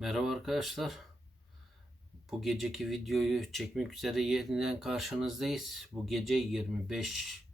Merhaba arkadaşlar. Bu geceki videoyu çekmek üzere yeniden karşınızdayız. Bu gece 25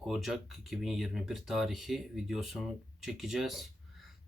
Ocak 2021 tarihi videosunu çekeceğiz.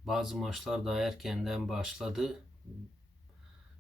Bazı maçlar daha erkenden başladı.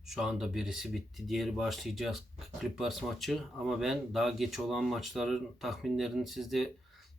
Şu anda birisi bitti, diğeri başlayacağız. Clippers maçı ama ben daha geç olan maçların tahminlerini sizle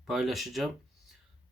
paylaşacağım.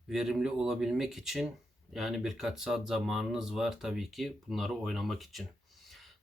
Verimli olabilmek için yani birkaç saat zamanınız var tabii ki bunları oynamak için.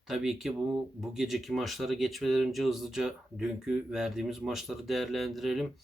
Tabii ki bu bu geceki maçları geçmeden önce hızlıca dünkü verdiğimiz maçları değerlendirelim.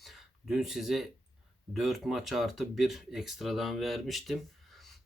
Dün size 4 maç artı 1 ekstradan vermiştim.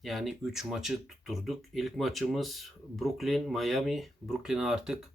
Yani 3 maçı tutturduk. İlk maçımız Brooklyn Miami. Brooklyn artık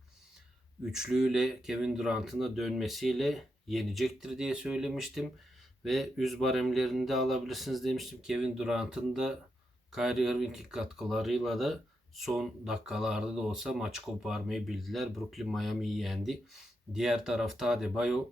üçlüyle Kevin Durant'ın da dönmesiyle yenecektir diye söylemiştim. Ve üz baremlerini de alabilirsiniz demiştim. Kevin Durant'ın da Kyrie Irving'in katkılarıyla da son dakikalarda da olsa maç koparmayı bildiler. Brooklyn Miami'yi yendi. Diğer tarafta Adebayo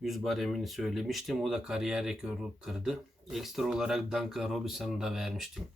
100 baremini söylemiştim. O da kariyer rekoru kırdı. Ekstra olarak Duncan Robinson'u da vermiştim.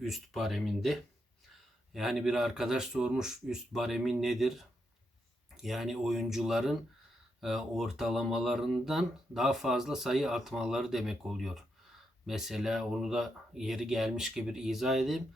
Üst bareminde. Yani bir arkadaş sormuş üst baremin nedir? Yani oyuncuların e, ortalamalarından daha fazla sayı atmaları demek oluyor. Mesela onu da yeri gelmiş gibi izah edeyim.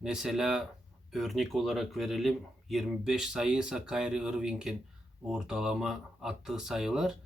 Mesela örnek olarak verelim. 25 sayıysa Kyrie Irving'in ortalama attığı sayılar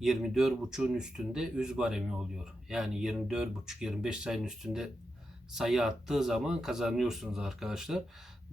24.5'un üstünde üz baremi oluyor. Yani 24.5-25 sayının üstünde sayı attığı zaman kazanıyorsunuz arkadaşlar.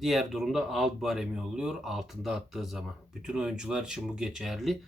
Diğer durumda alt baremi oluyor altında attığı zaman. Bütün oyuncular için bu geçerli.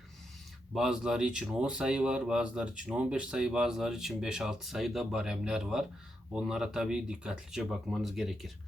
Bazıları için 10 sayı var, bazıları için 15 sayı, bazıları için 5-6 sayı da baremler var. Onlara tabii dikkatlice bakmanız gerekir.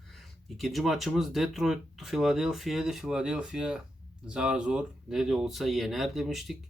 İkinci maçımız Detroit Philadelphia'ydı. Philadelphia zar zor ne de olsa yener demiştik.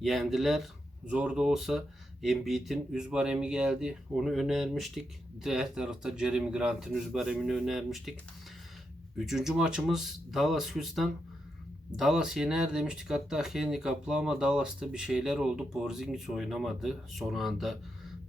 Yendiler. Zor da olsa Embiid'in üz baremi geldi. Onu önermiştik. Diğer tarafta Jeremy Grant'ın üz baremini önermiştik. Üçüncü maçımız Dallas Houston. Dallas yener demiştik hatta handikaplı ama Dallas'ta bir şeyler oldu. Porzingis oynamadı. Son anda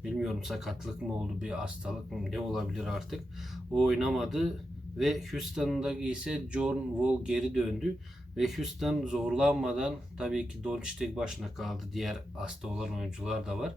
bilmiyorum sakatlık mı oldu bir hastalık mı ne olabilir artık. O oynamadı ve Houston'da ise John Wall geri döndü. Ve Houston zorlanmadan tabii ki Doncic tek başına kaldı. Diğer hasta olan oyuncular da var.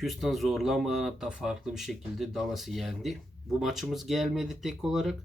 Houston zorlanmadan hatta farklı bir şekilde Dallas'ı yendi. Bu maçımız gelmedi tek olarak.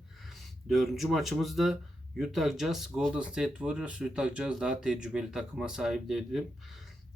Dördüncü maçımızda Utah Jazz, Golden State Warriors. Utah Jazz daha tecrübeli takıma sahip dedim.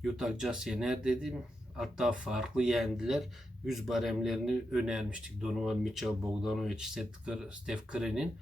Utah Jazz yener dedim. Hatta farklı yendiler. Yüz baremlerini önermiştik. Donovan Mitchell, Bogdanovic, Steph Curry'nin.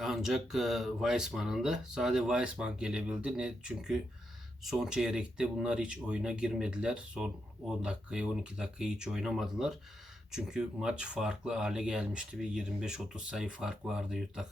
Ancak e, Weissman'ın da sadece Weissman gelebildi. Ne? Çünkü son çeyrekte bunlar hiç oyuna girmediler. Son 10 dakikayı 12 dakikayı hiç oynamadılar. Çünkü maç farklı hale gelmişti. Bir 25-30 sayı fark vardı Utah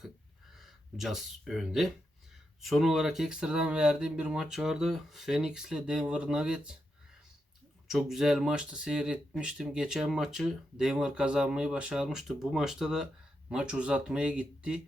Jazz önde. Son olarak ekstradan verdiğim bir maç vardı. Phoenix ile Denver Nuggets. Çok güzel maçtı seyretmiştim. Geçen maçı Denver kazanmayı başarmıştı. Bu maçta da maç uzatmaya gitti.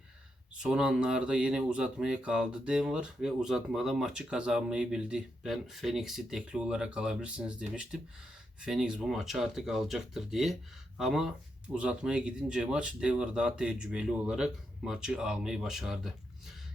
Son anlarda yine uzatmaya kaldı Denver ve uzatmada maçı kazanmayı bildi. Ben Phoenix'i tekli olarak alabilirsiniz demiştim. Phoenix bu maçı artık alacaktır diye. Ama uzatmaya gidince maç Denver daha tecrübeli olarak maçı almayı başardı.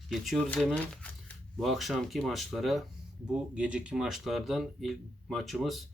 Geçiyoruz hemen bu akşamki maçlara. Bu geceki maçlardan ilk maçımız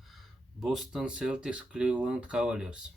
Boston Celtics Cleveland Cavaliers.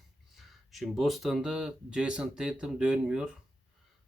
Şimdi Boston'da Jason Tatum dönmüyor.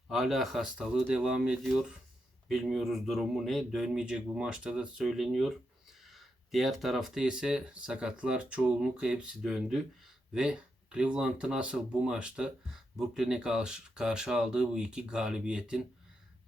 Hala hastalığı devam ediyor. Bilmiyoruz durumu ne. Dönmeyecek bu maçta da söyleniyor. Diğer tarafta ise sakatlar çoğunluk hepsi döndü ve Cleveland'ın asıl bu maçta Brooklyn'e karşı, karşı aldığı bu iki galibiyetin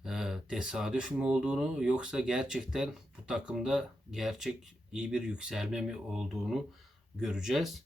e, tesadüf mü olduğunu yoksa gerçekten bu takımda gerçek iyi bir yükselme mi olduğunu göreceğiz.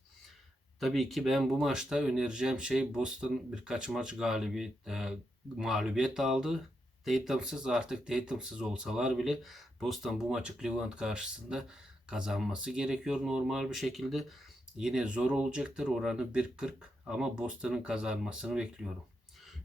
Tabii ki ben bu maçta önereceğim şey Boston birkaç maç galibiyet e, mağlubiyet aldı. Tatum'sız artık Tatum'sız olsalar bile Boston bu maçı Cleveland karşısında kazanması gerekiyor normal bir şekilde. Yine zor olacaktır. Oranı 1.40 ama Boston'ın kazanmasını bekliyorum.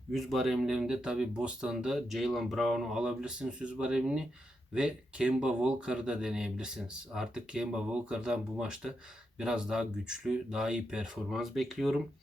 100 baremlerinde tabi Boston'da Jalen Brown'u alabilirsiniz 100 baremini ve Kemba Walker'ı da deneyebilirsiniz. Artık Kemba Walker'dan bu maçta biraz daha güçlü, daha iyi performans bekliyorum.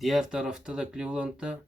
Diğer tarafta da Cleveland'da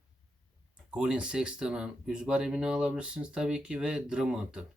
Colin Sexton'ın 100 baremini alabilirsiniz tabii ki ve Drummond'ın.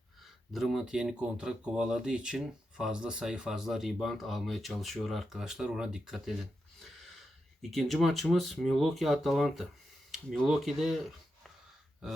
Drummond yeni kontrat kovaladığı için fazla sayı fazla rebound almaya çalışıyor arkadaşlar. Ona dikkat edin. İkinci maçımız Milwaukee Atalanta. Milwaukee'de e,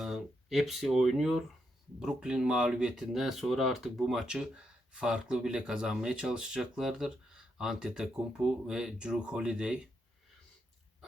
hepsi oynuyor. Brooklyn mağlubiyetinden sonra artık bu maçı farklı bile kazanmaya çalışacaklardır. Antetokounmpo ve Drew Holiday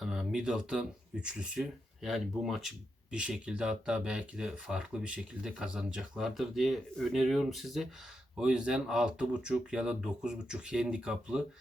e, Middleton üçlüsü yani bu maçı bir şekilde hatta belki de farklı bir şekilde kazanacaklardır diye öneriyorum size. O yüzden 6.5 ya da 9.5 handikaplı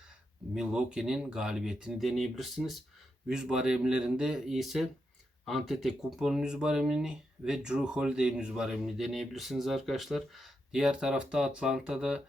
Milwaukee'nin galibiyetini deneyebilirsiniz. 100 baremlerinde ise Antetokounmpo'nun 100 baremini ve Drew Holiday'in 100 baremini deneyebilirsiniz arkadaşlar. Diğer tarafta Atlanta'da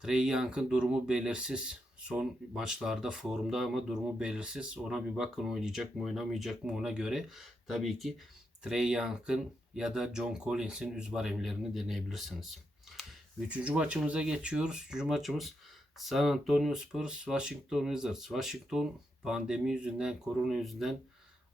Trey Young'ın durumu belirsiz. Son maçlarda formda ama durumu belirsiz. Ona bir bakın oynayacak mı oynamayacak mı ona göre. Tabii ki Trey Young'ın ya da John Collins'in 100 baremlerini deneyebilirsiniz. Üçüncü maçımıza geçiyoruz. Üçüncü maçımız San Antonio Spurs, Washington Wizards. Washington pandemi yüzünden, korona yüzünden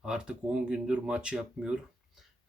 artık 10 gündür maç yapmıyor.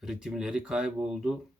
Ritimleri kayboldu.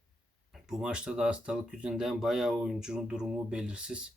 Bu maçta da hastalık yüzünden bayağı oyuncunun durumu belirsiz.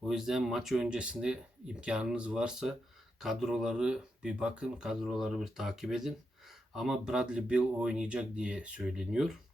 O yüzden maç öncesinde imkanınız varsa kadroları bir bakın, kadroları bir takip edin. Ama Bradley Bill oynayacak diye söyleniyor.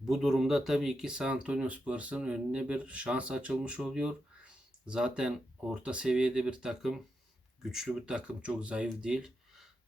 Bu durumda tabii ki San Antonio Spurs'ın önüne bir şans açılmış oluyor. Zaten orta seviyede bir takım, güçlü bir takım, çok zayıf değil.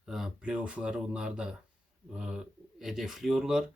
Ee, Playoff'ları onlar da e, hedefliyorlar.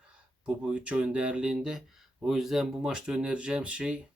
Popovic önderliğinde. O yüzden bu maçta önereceğim şey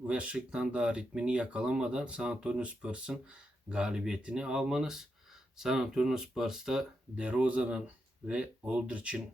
Washington daha ritmini yakalamadan San Antonio Spurs'ın galibiyetini almanız. San Antonio Spurs'ta DeRozan'ın ve Aldridge'in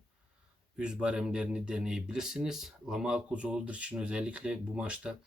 100 baremlerini deneyebilirsiniz. Lamarcus Aldridge'in özellikle bu maçta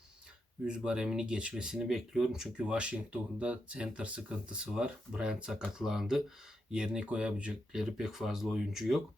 100 baremini geçmesini bekliyorum. Çünkü Washington'da center sıkıntısı var. Bryant sakatlandı. Yerine koyabilecekleri pek fazla oyuncu yok.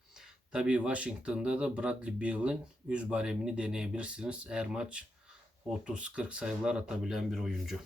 Tabii Washington'da da Bradley Beal'in 100 baremini deneyebilirsiniz. Her maç 30-40 sayılar atabilen bir oyuncu.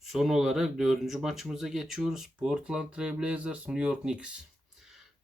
Son olarak dördüncü maçımıza geçiyoruz. Portland Trail Blazers, New York Knicks.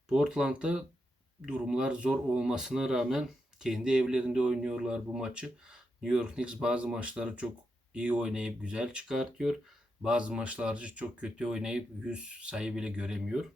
Portland'da durumlar zor olmasına rağmen kendi evlerinde oynuyorlar bu maçı. New York Knicks bazı maçları çok iyi oynayıp güzel çıkartıyor. Bazı maçlarda çok kötü oynayıp 100 sayı bile göremiyor.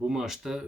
Bu maçta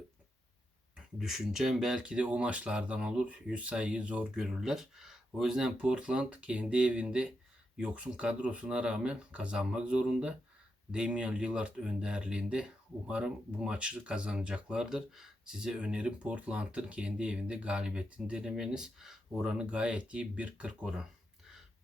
düşüncem belki de o maçlardan olur. 100 sayıyı zor görürler. O yüzden Portland kendi evinde yoksun kadrosuna rağmen kazanmak zorunda. Damian Lillard önderliğinde umarım bu maçı kazanacaklardır. Size önerim Portland'ın kendi evinde galibiyetini denemeniz. Oranı gayet iyi 1.40 oran.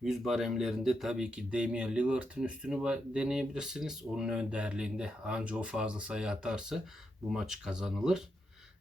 100 baremlerinde tabii ki Damian Lillard'ın üstünü deneyebilirsiniz. Onun önderliğinde anca o fazla sayı atarsa bu maç kazanılır.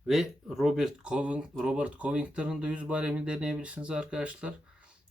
Ve Robert Coving, Robert Covington'ın da 100 baremi deneyebilirsiniz arkadaşlar.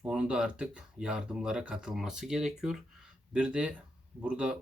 Onun da artık yardımlara katılması gerekiyor. Bir de burada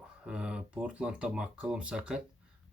Portland'da McCollum sakat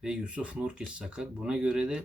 ve Yusuf Nurkic sakat. Buna göre de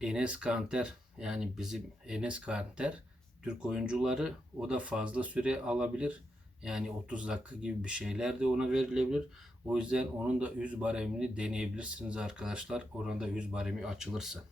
Enes Kanter yani bizim Enes Kanter Türk oyuncuları o da fazla süre alabilir. Yani 30 dakika gibi bir şeyler de ona verilebilir. O yüzden onun da 100 baremini deneyebilirsiniz arkadaşlar. Oranda 100 baremi açılırsa.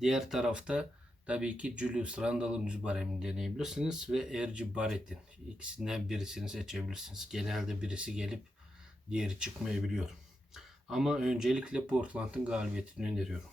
Diğer tarafta tabii ki Julius Randle'ın 100 baremini deneyebilirsiniz ve Erci Barrett'in ikisinden birisini seçebilirsiniz. Genelde birisi gelip diğeri çıkmayabiliyor. Ama öncelikle Portland'ın galibiyetini öneriyorum.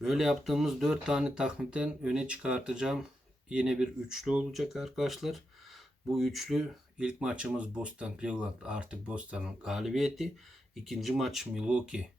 Böyle yaptığımız 4 tane tahmitten öne çıkartacağım. Yine bir üçlü olacak arkadaşlar. Bu üçlü ilk maçımız Boston Cleveland artık Boston'ın galibiyeti. İkinci maç Milwaukee.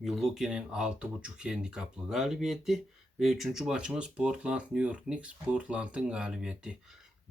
Milwaukee'nin 6.5 handikaplı galibiyeti. Ve üçüncü maçımız Portland New York Knicks. Portland'ın galibiyeti.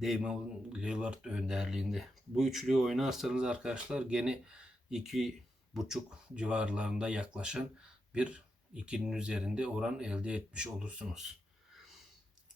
Damian Lillard önderliğinde. Bu üçlüyü oynarsanız arkadaşlar gene 2.5 civarlarında yaklaşan bir 2'nin üzerinde oran elde etmiş olursunuz.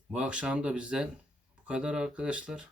Bu akşam da bizden bu kadar arkadaşlar.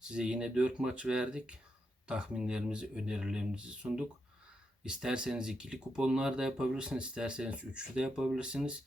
Size yine 4 maç verdik. Tahminlerimizi, önerilerimizi sunduk. İsterseniz ikili kuponlar da yapabilirsiniz. isterseniz üçlü de yapabilirsiniz.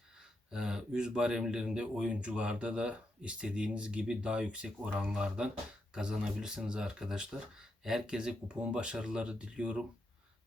Ee, 100 baremlerinde oyuncularda da istediğiniz gibi daha yüksek oranlardan kazanabilirsiniz arkadaşlar. Herkese kupon başarıları diliyorum.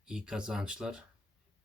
İyi kazançlar,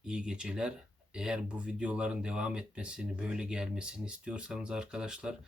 iyi geceler. Eğer bu videoların devam etmesini, böyle gelmesini istiyorsanız arkadaşlar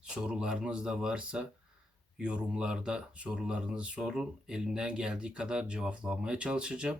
sorularınız da varsa yorumlarda sorularınızı sorun. Elimden geldiği kadar cevaplamaya çalışacağım.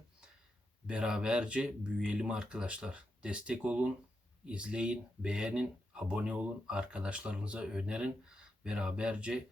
Beraberce büyüyelim arkadaşlar. Destek olun, izleyin, beğenin, abone olun, arkadaşlarınıza önerin. Beraberce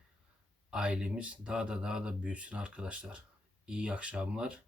ailemiz daha da daha da büyüsün arkadaşlar. İyi akşamlar,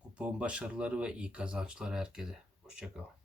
kupon başarıları ve iyi kazançlar herkese. Hoşçakalın.